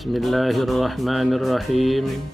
Bismillahirrahmanirrahim.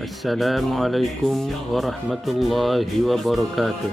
Assalamualaikum warahmatullahi wabarakatuh.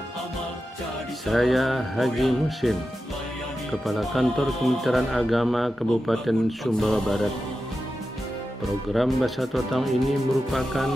Saya Haji Musim Kepala Kantor Kementerian Agama Kabupaten Sumbawa Barat. Program Bahasa Totang ini merupakan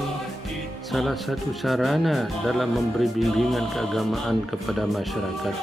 salah satu sarana dalam memberi bimbingan keagamaan kepada masyarakat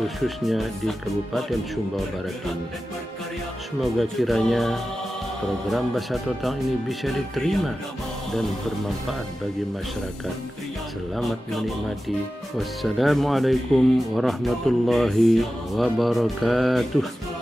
khususnya di Kabupaten Sumbawa Barat ini. Semoga kiranya program Bahasa Totang ini bisa diterima dan bermanfaat bagi masyarakat. Selamat menikmati. Wassalamualaikum warahmatullahi wabarakatuh.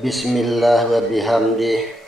Bismillah wa bihamdih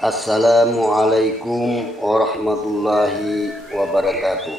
Assalamualaikum warahmatullahi wabarakatuh.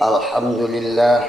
Alhamdulillah.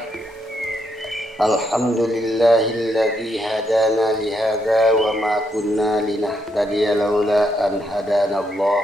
Alhamdulillahilladzi hadana lihada wa ma kunna linahtadiya laula an hadana Allah.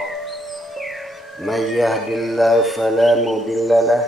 Man yahdillahu fala mudilla lah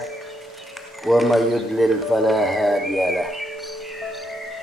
wa man yudlil fala hadiya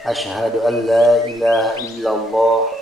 Ashhadu an la ilaha illallah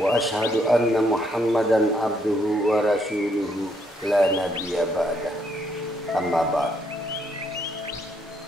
وأشهد أن محمدا عبده ورسوله لا نبي بعده أما بعد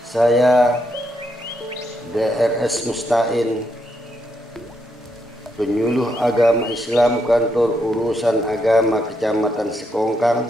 saya DRS Mustain penyuluh agama Islam kantor urusan agama Kecamatan Sekongkang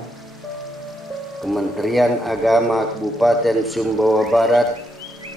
Kementerian Agama Kabupaten Sumbawa Barat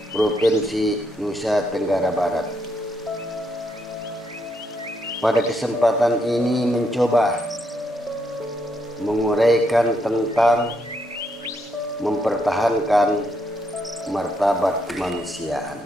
Provinsi Nusa Tenggara Barat. Pada kesempatan ini mencoba menguraikan tentang mempertahankan martabat kemanusiaan.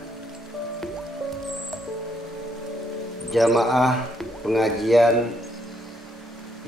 Jamaah pengajian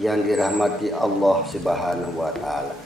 yang dirahmati Allah Subhanahu wa taala.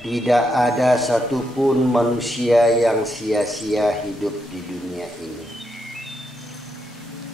Tidak ada satupun manusia yang sia-sia hidup di dunia ini.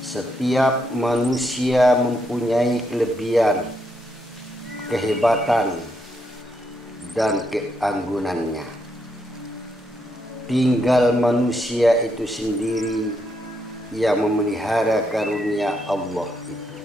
Setiap manusia mempunyai kelebihan, kehebatan, dan keanggunannya. Tinggal manusia itu sendiri yang memelihara karunia Allah itu.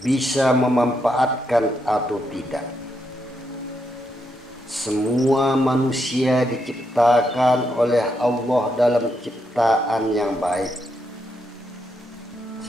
Bisa memanfaatkan atau tidak semua manusia diciptakan oleh Allah dalam ciptaan yang baik.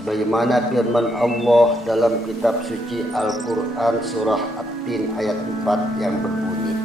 Sebagaimana firman Allah dalam kitab suci Al-Quran surah At-Tin ayat 4 yang berbunyi.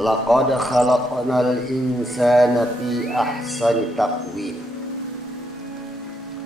Laqad khalaqnal insana fi ahsani taqwim.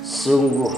Sungguh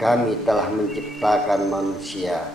kami telah menciptakan manusia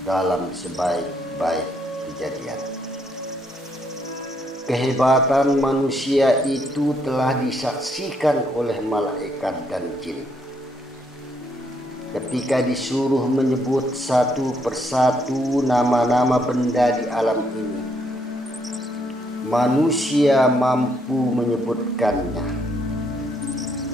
dalam sebaik baik kejadian. Kehebatan manusia itu telah disaksikan oleh malaikat dan jin. Ketika disuruh menyebut satu persatu nama-nama benda di alam ini, manusia mampu menyebutkannya,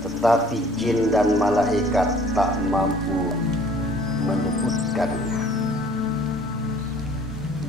tetapi jin dan malaikat tak mampu menyebutkannya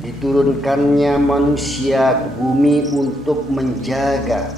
diturunkannya manusia ke bumi untuk menjaga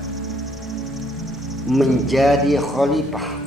menjadi khalifah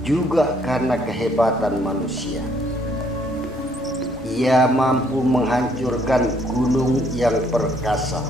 juga karena kehebatan manusia. Ia mampu menghancurkan gunung yang perkasa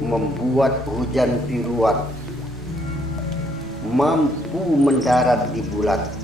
membuat hujan tiruan mampu mendarat di bulan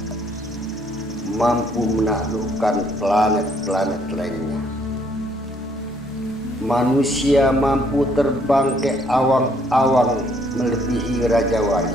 mampu menaklukkan planet-planet lainnya. Manusia mampu terbang ke awang-awang melebihi Raja Wali.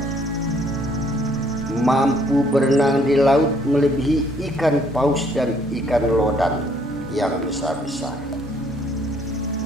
Mampu berenang di laut melebihi ikan paus dan ikan lodan yang besar-besar.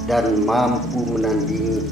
Dan mampu menandingi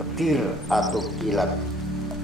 petir atau kilat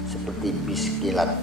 seperti bis kilat,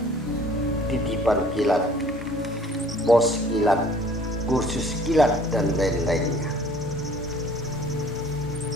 titipan kilat, pos kilat, kursus kilat, dan lain-lainnya.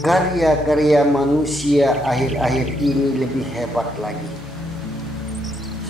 Karya-karya manusia akhir-akhir ini lebih hebat lagi.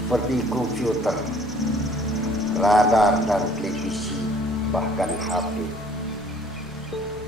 seperti komputer, radar dan televisi, bahkan HP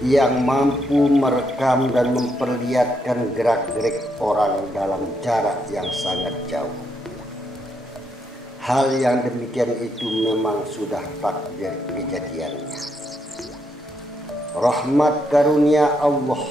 yang mampu merekam dan memperlihatkan gerak-gerik orang dalam jarak yang sangat jauh. Hal yang demikian itu memang sudah takdir kejadiannya. Rahmat karunia Allah.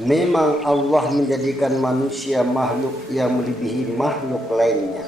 Memang Allah menjadikan manusia makhluk yang melebihi makhluk lainnya.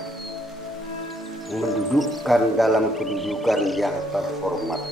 Mendudukkan dalam kedudukan yang terhormat.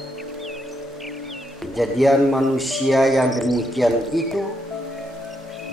Kejadian manusia yang demikian itu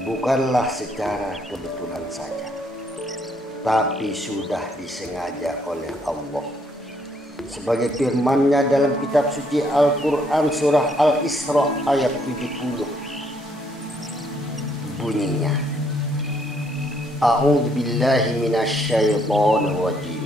bukanlah secara kebetulan saja, tapi sudah disengaja oleh Allah. Sebagai firman-Nya dalam kitab suci Al-Quran surah Al-Isra ayat 70. Bunyinya. A'udzu billahi minasyaitonir rajim.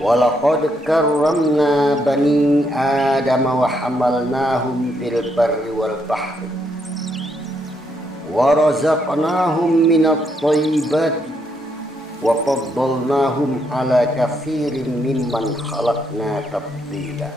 ولقد كرمنا بني آدم وحملناهم في البر والبحر ورزقناهم من الطيبات wa faddalnahum ala kafirin mimman khalaqna tabdila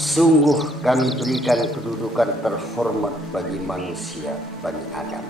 Sungguh kami berikan kedudukan terhormat bagi manusia Bani Adam.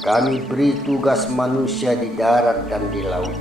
Kami beri tugas manusia di darat dan di laut.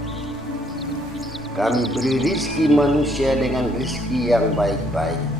Kami beri rizki manusia dengan rizki yang baik-baik.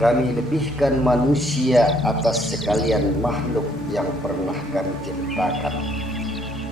Kami lebihkan manusia atas sekalian makhluk yang pernah kami ciptakan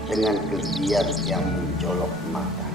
dengan kelebihan yang menjolok mata.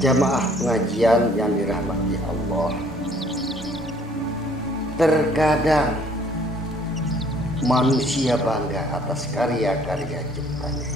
Jamaah pengajian yang dirahmati Allah. Terkadang manusia bangga atas karya-karya ciptanya.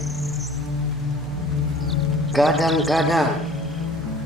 Kadang-kadang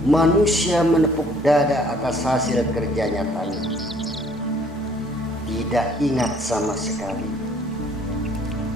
manusia menepuk dada atas hasil kerja nyatanya. Tidak ingat sama sekali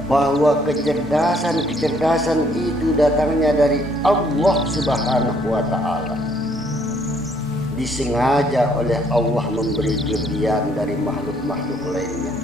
bahwa kecerdasan-kecerdasan itu datangnya dari Allah Subhanahu wa taala. Disengaja oleh Allah memberi kelebihan dari makhluk-makhluk lainnya.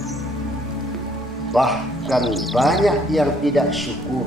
Bahkan banyak yang tidak syukur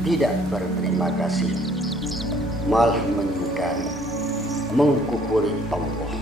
tidak berterima kasih, malah mengingkari, mengkupuri Allah.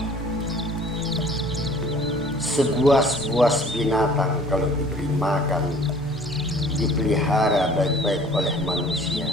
Sebuas-buas binatang kalau diberi makan, dipelihara baik-baik oleh manusia,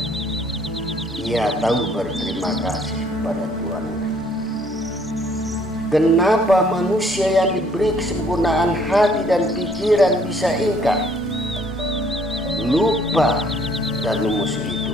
ia tahu berterima kasih kepada Tuhan. Kenapa manusia yang diberi kesempurnaan hati dan pikiran bisa ingkar? Lupa dan memusuhi.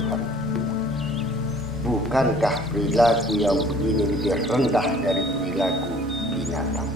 Bukankah perilaku yang begini lebih rendah dari perilaku binatang?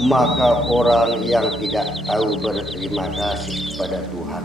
Maka orang yang tidak tahu berterima kasih kepada Tuhan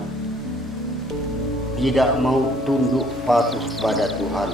tidak mau tunduk patuh pada Tuhan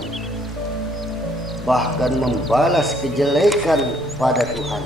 bahkan membalas kejelekan pada Tuhan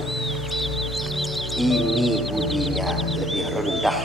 ini budinya lebih rendah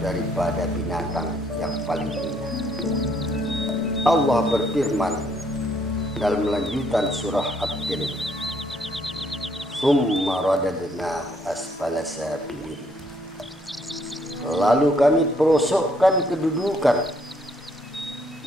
daripada binatang yang paling hina. Allah berfirman dalam lanjutan surah At-Tin. Summa radadna asfala sabilin. Lalu kami perosokkan kedudukan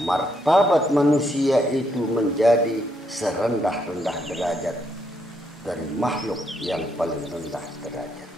martabat manusia itu menjadi serendah-rendah derajat dari makhluk yang paling rendah derajat.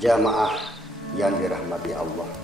Jamaah yang dirahmati Allah.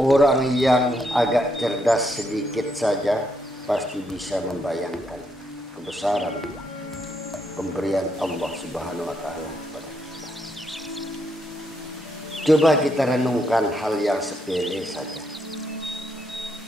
Orang yang agak cerdas sedikit saja pasti bisa membayangkan kebesaran pemberian Allah Subhanahu wa taala kepada kita. Coba kita renungkan hal yang sepele saja.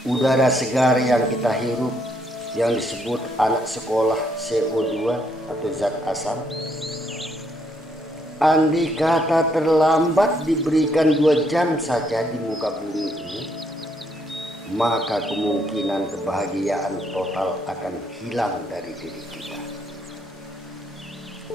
Udara segar yang kita hirup yang disebut anak sekolah CO2 atau zat asam Andi kata terlambat diberikan dua jam saja di muka bumi ini, maka kemungkinan kebahagiaan total akan hilang dari diri kita.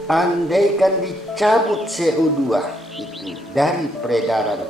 Andaikan dicabut CO2 itu dari peredaran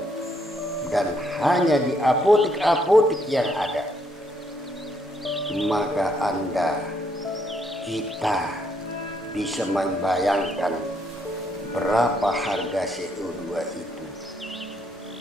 dan hanya di apotik-apotik yang ada, maka Anda, kita bisa membayangkan berapa harga CO2 itu.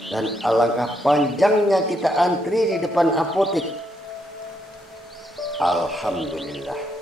Dan alangkah panjangnya kita antri di depan apotek. Alhamdulillah.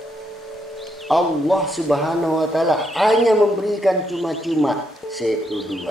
Allah Subhanahu wa taala hanya memberikan cuma-cuma CO2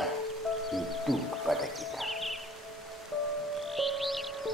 itu kepada kita.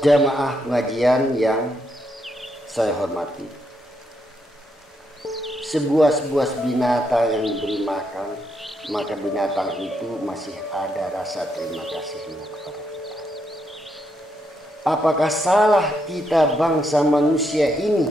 Jamaah pengajian yang saya hormati. Sebuah-sebuah binatang yang diberi makan, maka binatang itu masih ada rasa terima kasihnya kepada kita. Apakah salah kita bangsa manusia ini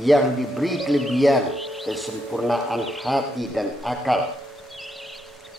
yang diberi kelebihan kesempurnaan hati dan akal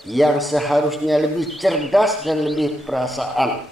yang seharusnya lebih cerdas dan lebih perasaan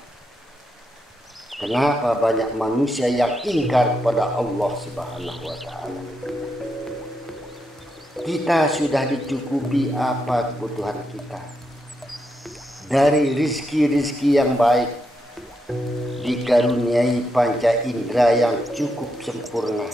Kenapa banyak manusia yang ingkar pada Allah Subhanahu wa taala? Kita sudah dicukupi apa kebutuhan kita. Dari rizki-rizki yang baik dikaruniai panca indera yang cukup sempurna.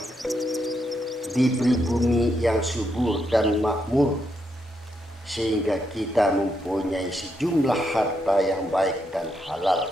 Diberi bumi yang subur dan makmur sehingga kita mempunyai sejumlah harta yang baik dan halal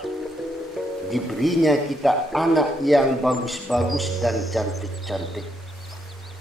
diberinya kita anak yang bagus-bagus dan cantik-cantik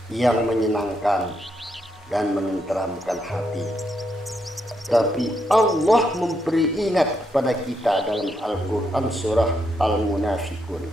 yang menyenangkan dan menenteramkan hati. Tapi Allah memberi ingat kepada kita dalam Al-Quran surah Al-Munafikun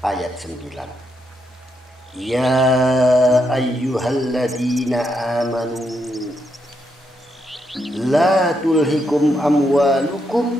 ayat 9. Ya ayyuhalladzina amanu la tulhikum amwalukum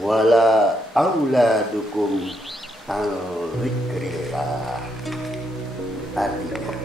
wala auladukum an zikrillah artinya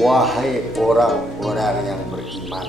wahai orang-orang yang beriman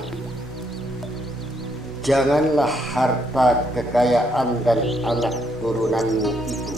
janganlah harta kekayaan dan anak turunanmu itu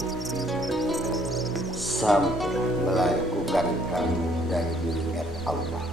sampai melakukan kamu dari mengingat Allah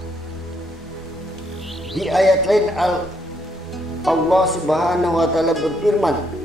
di ayat lain al Allah Subhanahu wa taala berfirman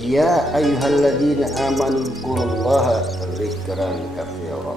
Ya ayyuhalladzina amanu dzkurullaha dzikran katsira.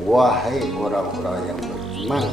Wahai orang-orang yang beriman,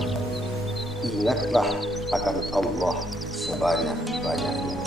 ingatlah akan Allah sebanyak-banyaknya.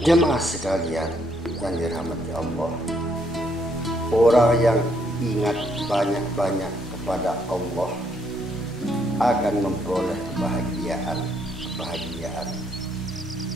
Jemaah sekalian yang dirahmati Allah, orang yang ingat banyak-banyak kepada Allah akan memperoleh kebahagiaan, kebahagiaan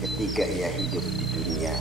ketika ia hidup di dunia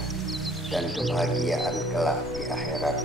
dan kebahagiaan kelak di akhirat.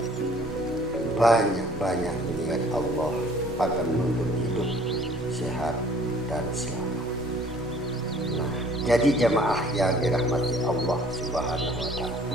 Banyak-banyak mengingat Allah akan menuntut hidup sehat dan selamat. Nah, jadi jamaah yang dirahmati Allah Subhanahu wa taala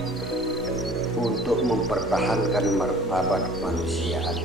untuk mempertahankan martabat kemanusiaan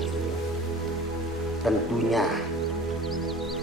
tentunya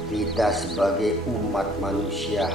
kita sebagai umat manusia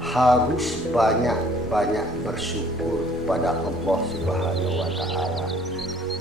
harus banyak-banyak bersyukur pada Allah Subhanahu wa taala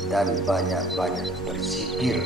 dan banyak-banyak berzikir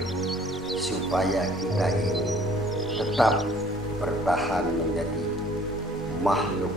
supaya kita ini tetap bertahan menjadi makhluk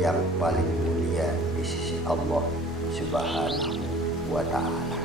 yang paling mulia di sisi Allah Subhanahu wa taala.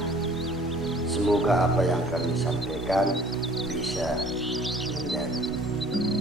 Semoga apa yang kami sampaikan bisa menjadi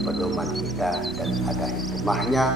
pedoman kita dan ada hikmahnya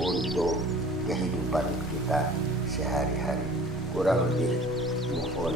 untuk kehidupan kita sehari-hari. Kurang lebih mohon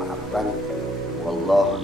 dimaafkan. Wallahu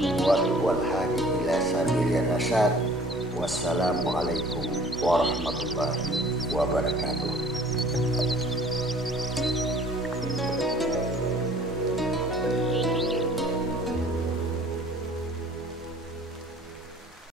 wal hadi ila rasyad. Wassalamualaikum warahmatullahi wabarakatuh.